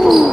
Ooh.